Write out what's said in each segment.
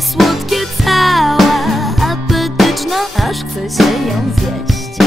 słodkie cała Apetyczna, aż chce się ją zjeść.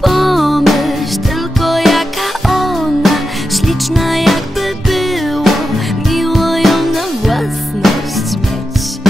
Pomyśl tylko jaka ona Śliczna jakby było Miło ją na własność mieć.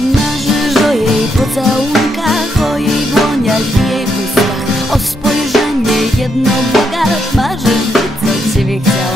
Marzysz o jej pocałunkach O jej dłoniach i jej pyskach O spojrzenie jedno błagasz Marzysz, by co ciebie chciała.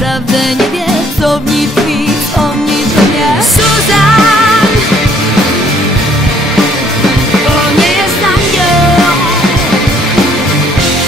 naprawdę nie wie, co w niej tkwi, on niczym nie Susan! Bo nie jest anioł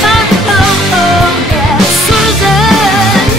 tak, oh, oh, oh, yeah. Susan!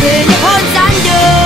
Ty nie bądź anioł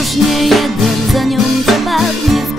Już nie jeden za nią zabawnie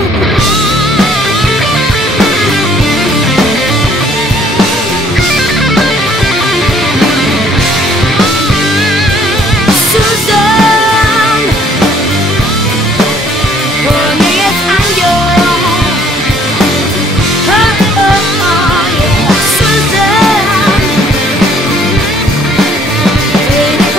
Ha ha ha!